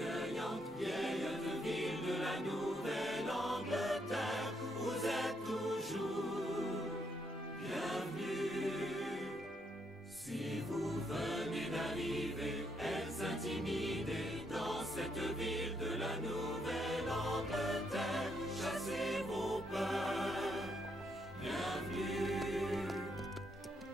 accueillante, vieille ville de la Nouvelle-Angleterre.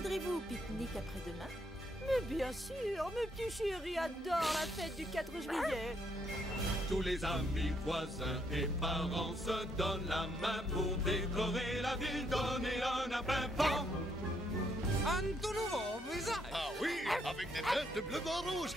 Pique-nique après-demain Mais bien sûr, mes petits chéris adorent la fête du 4 juillet. Tous les amis, voisins et parents se donnent la main pour décorer la ville, donner un apimpant. Un tout nouveau visage Ah oui, avec des verres de bleu, blanc, rouge.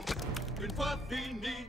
Une fois fini,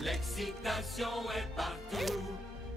l'excitation est partout.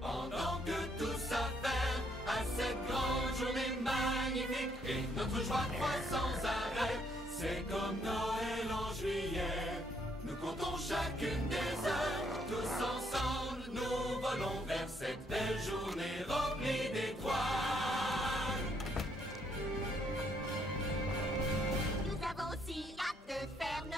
Pendant que tous s'affairent à cette grande journée magnifique, et notre joie croît sans arrêt, c'est comme Noël en juillet. Nous comptons chacune des heures, tous ensemble, nous volons vers cette belle journée remplie d'étoiles.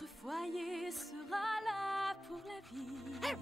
Notre foyer sera là pour la vie.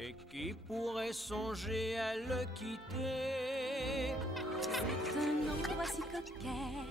Et qui pourrait songer à le quitter? C'est un endroit si coquet.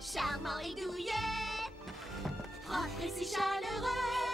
Charmant et douillet, propre et si chaleureux.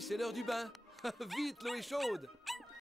C'est l'heure du bain. Vite, l'eau est chaude.